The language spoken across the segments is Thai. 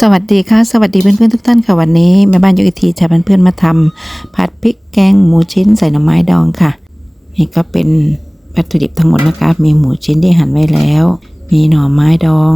สวัสดีค่ะ สวัสดีเพื่อนๆทุกท่านค่ะวันนี้แม่บ้านยกอีกทีจะเพื่อนๆมาทำผัดพริกแกงหมูชิ้นใส่หน่อไม้ดองค่ะ นี่ก็เป็นวัตถุดิบทั้งหมดนะคะ มีหมูชิ้นที่หั่นไว้แล้ว มีหน่อไม้ดอง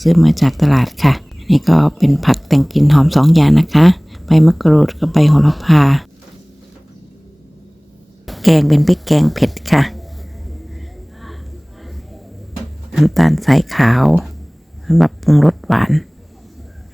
ซื้อมาจากตลาดค่ะ นี่ก็เป็นผักแต่งกลิ่นหอมสองอย่างนะคะใบมะกรูดกับใบโหระพา แกงเป็นพริกแกงเผ็ดค่ะน้ำตาลสายขาวสำหรับปรุงรสหวาน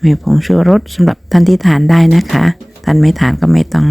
มีผงชูรสสำหรับท่านที่ทานได้นะคะ ท่านไม่ทานก็ไม่ต้อง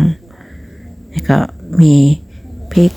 แล้วก็มีพริก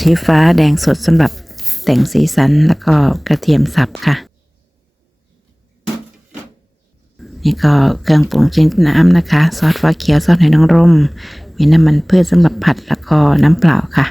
ชี้ฟ้าแดงสดสำหรับแต่งสีสันแล้วก็กระเทียมสับค่ะ นี่ก็เครื่องปรุงชิ้นน้ำนะคะ ซอสฟ้าเขียวซอสหอยนางรม มีน้ำมันพืชสำหรับผัดแล้วก็น้ำเปล่าค่ะ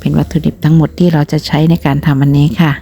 เป็นวัตถุดิบทั้งหมดที่เราจะใช้ในการทำวันนี้ค่ะ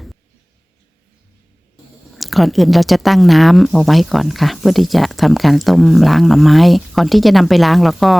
ก่อนอื่นเราจะตั้งน้ำเอาไว้ก่อนค่ะ เพื่อที่จะทำการต้มล้างหน่อไม้ ก่อนที่จะนำไปล้างเราก็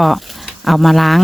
เอามาล้าง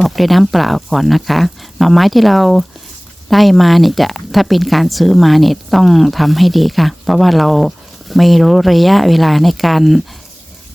ออกด้วยน้ำเปล่าก่อนนะคะ หน่อไม้ที่เราได้มาเนี่ยจะถ้าเป็นการซื้อมาเนี่ยต้องทำให้ดีค่ะ เพราะว่าเราไม่รู้ระยะเวลาในการ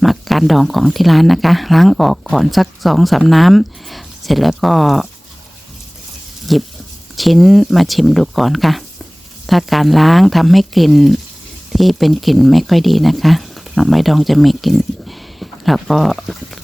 หมักการดองของที่ร้านนะคะ ล้างออกก่อนสักสองสามน้ำเสร็จแล้วก็หยิบชิ้นมาชิมดูก่อนค่ะ ถ้าการล้างทำให้กลิ่น ที่เป็นกลิ่นไม่ค่อยดีนะคะหน่อไม้ดองจะมีกลิ่นแล้วก็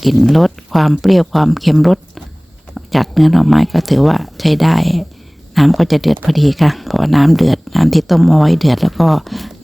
กลิ่นลดความเปรี้ยวความเค็มลดจากเนื้อหน่อไม้ก็ถือว่าใช้ได้น้ำก็จะเดือดพอดีค่ะพอน้ำเดือดน้ำที่ต้มเอาไว้เดือดแล้วก็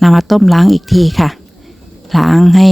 นำมาต้มล้างอีกทีค่ะ ล้างให้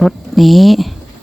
รสนี้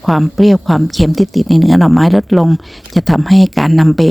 ความเปรี้ยวความเค็มที่ติดในเนื้อหน่อไม้ลดลง จะทำให้การนำไป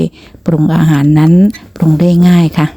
ปรุงอาหารนั้นปรุงได้ง่ายค่ะ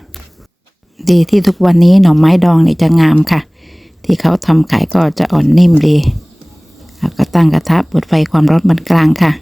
ดีที่ทุกวันนี้หน่อไม้ดองเนี่ยจะงามค่ะ ที่เขาทำขายก็จะอ่อนนิ่มดีแล้วก็ตั้งกระทะเปิดไฟความร้อนปานกลางค่ะ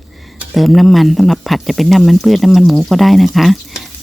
เติมน้ำมันสำหรับผัดจะเป็นน้ำมันพืชน้ำมันหมูก็ได้นะคะ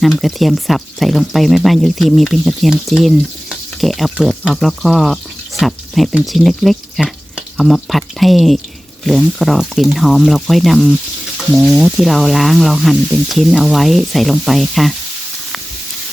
นำกระเทียมสับใส่ลงไปแม่บ้านยุทีมีเป็นกระเทียมจีน แกะเอาเปลือกออกแล้วก็สับให้เป็นชิ้นเล็กๆค่ะ เอามาผัดให้เหลืองกรอบกลิ่นหอมเราค่อยนำหมูที่เราล้างเราหั่นเป็นชิ้นเอาไว้ใส่ลงไปค่ะ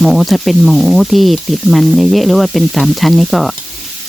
หมูถ้าเป็นหมูที่ติดมันเยอะๆหรือว่าเป็นสามชั้นนี่ก็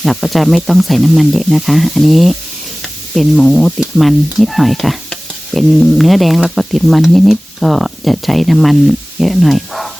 เราก็จะไม่ต้องใส่น้ำมันเยอะนะคะ อันนี้เป็นหมูติดมันนิดหน่อยค่ะ เป็นเนื้อแดงแล้วก็ติดมันนิดๆก็จะใช้น้ำมันเยอะหน่อย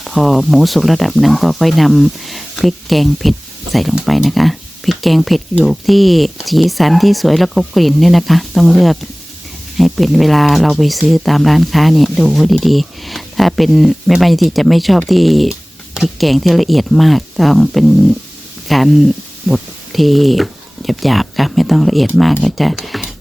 พอหมูสุกระดับหนึ่งก็ค่อยนำพริกแกงเผ็ดใส่ลงไปนะคะพริกแกงเผ็ดอยู่ที่สีสันที่สวยแล้วก็กลิ่นเนี่ยนะคะ ต้องเลือกให้เป็นเวลาเราไปซื้อตามร้านค้าเนี่ยดูดีๆ ถ้าเป็นแม่บ้านที่จะไม่ชอบที่ ริกแกงที่ละเอียดมากต้องเป็นการบดที่หยาบๆค่ะไม่ต้องละเอียดมากก็จะ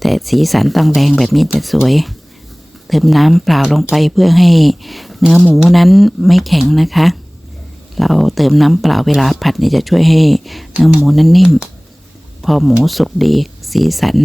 แต่สีสันต้องแดงแบบนี้จะสวย เติมน้ำเปล่าลงไปเพื่อให้เนื้อหมูนั้นไม่แข็งนะคะ เราเติมน้ำเปล่าเวลาผัดเนี่ยจะช่วยให้เนื้อหมูนั้นนิ่ม พอหมูสุกดีสีสัน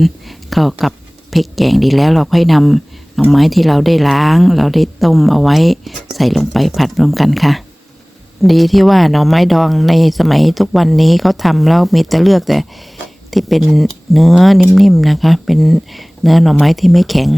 เข้ากับพริกแกงดีแล้วเราค่อยนำหน่อไม้ที่เราได้ล้าง เราได้ต้มเอาไว้ใส่ลงไปผัดรวมกันค่ะ ดีที่ว่าหน่อไม้ดองในสมัยทุกวันนี้เขาทำแล้วมีแต่เลือกแต่ ที่เป็นเนื้อนิ่มๆนะคะ เป็นเนื้อหน่อไม้ที่ไม่แข็ง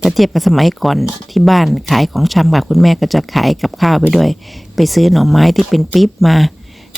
ถ้าเทียบกับสมัยก่อนที่บ้านขายของชำกับคุณแม่ก็จะขายกับข้าวไปด้วย ไปซื้อหน่อไม้ที่เป็นปี๊บมา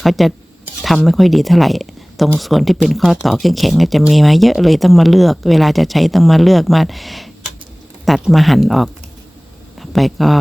เขาจะทำไม่ค่อยดีเท่าไหร่ ตรงส่วนที่เป็นข้อต่อแข็งๆก็จะมีมาเยอะเลยต้องมาเลือก เวลาจะใช้ต้องมาเลือกมาตัดมาหั่นออก ต่อไปก็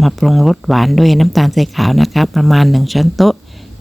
มาปรุงรสหวานด้วยน้ำตาลทรายขาวนะคะ ประมาณหนึ่งช้อนโต๊ะ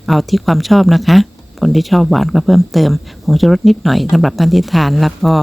เอาที่ความชอบนะคะ คนที่ชอบหวานก็เพิ่มเติมผงชูรสนิดหน่อยสำหรับท่านที่ทานแล้วก็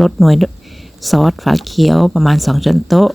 ลดหน่วยซอสฝาเขียวประมาณ 2 ช้อนโต๊ะ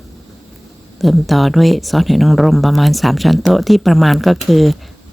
เติมต่อด้วยซอสหอยนางรมประมาณ 3 ช้อนโต๊ะที่ประมาณก็คือ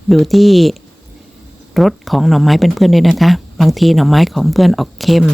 อยู่ที่รสของหน่อไม้เป็นเพื่อนด้วยนะคะ บางทีหน่อไม้ของเพื่อนออกเค็ม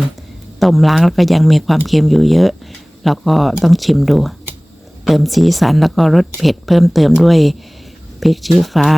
ต้มล้างแล้วก็ยังมีความเค็มอยู่เยอะเราก็ต้องชิมดู เติมสีสันแล้วก็รสเผ็ดเพิ่มเติมด้วยพริกชี้ฟ้า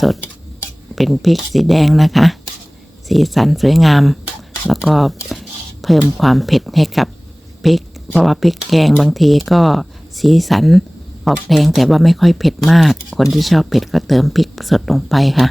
สดเป็นพริกสีแดงนะคะ สีสันสวยงาม แล้วก็เพิ่มความเผ็ดให้กับพริก เพราะว่าพริกแกงบางทีก็สีสันออกแดงแต่ว่าไม่ค่อยเผ็ดมาก คนที่ชอบเผ็ดก็เติมพริกสดลงไปค่ะ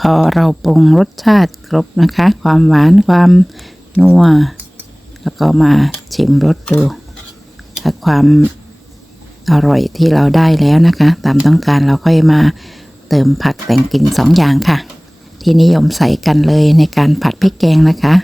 พอเราปรุงรสชาติครบนะคะ ความหวานความนัวแล้วก็มาชิมรสดู ถ้าความ อร่อยที่เราได้แล้วนะคะ ตามต้องการเราค่อยมาเติมผักแต่งกลิ่นสองอย่างค่ะ ที่นิยมใส่กันเลยในการผัดพริกแกงนะคะ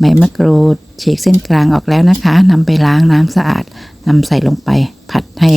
ใบมะกรูดฉีกเส้นกลางออกแล้วนะคะนำไปล้างน้ำสะอาดนำใส่ลงไป ผัดให้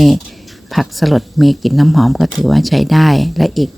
ผักสลดมีกลิ่นน้ำหอมก็ถือว่าใช้ได้และอีก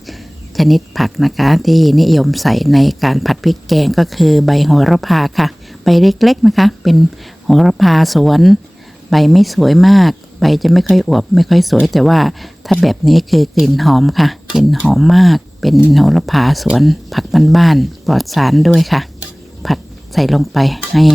ชนิดผักนะคะที่นิยมใส่ในการผัดพริกแกงก็คือใบโหระพาค่ะ ใบเล็กๆนะคะ เป็นโหระพาสวน ใบไม่สวยมาก ใบจะไม่ค่อยอวบไม่ค่อยสวย แต่ว่าถ้าแบบนี้คือกลิ่นหอมค่ะ กลิ่นหอมมาก เป็นโหระพาสวนผักบ้านๆปลอดสารด้วยค่ะ ผัดใส่ลงไปให้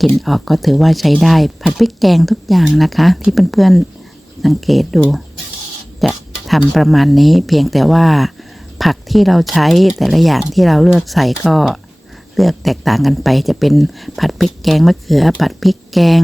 กลิ่นออกก็ถือว่าใช้ได้ ผัดพริกแกงทุกอย่างนะคะ ที่เพื่อนๆสังเกตดู จะทำประมาณนี้เพียงแต่ว่าผักที่เราใช้แต่ละอย่างที่เราเลือกใส่ก็เลือกแตกต่างกันไป จะเป็นผัดพริกแกงมะเขือ ผัดพริกแกง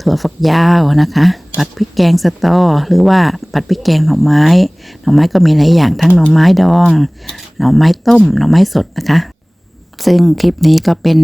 ถั่วฝักยาวนะคะ ผัดพริกแกงสตอ หรือว่าผัดพริกแกงหน่อไม้ หน่อไม้ก็มีหลายอย่างทั้งหน่อไม้ดอง หน่อไม้ต้ม หน่อไม้สดนะคะ ซึ่งคลิปนี้ก็เป็น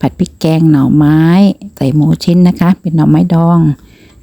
ผัดพริกแกงหน่อไม้ใส่หมูชิ้นนะคะ เป็นหน่อไม้ดอง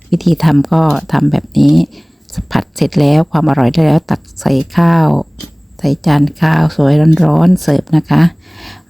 วิธีทำก็ทำแบบนี้ผัดเสร็จแล้วความอร่อยได้แล้วตักใส่ข้าว ใส่จานข้าวสวยร้อนๆเสิร์ฟนะคะ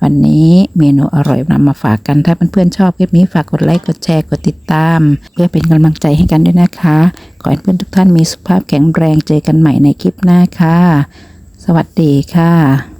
วันนี้เมนูอร่อยนำมาฝากกันถ้าเพื่อนๆชอบคลิปนี้ฝากกดไลค์กดแชร์กดติดตาม เพื่อเป็นกำลังใจให้กันด้วยนะคะ ขอให้เพื่อนทุกท่านมีสุขภาพแข็งแรงเจอกันใหม่ในคลิปหน้าค่ะ สวัสดีค่ะ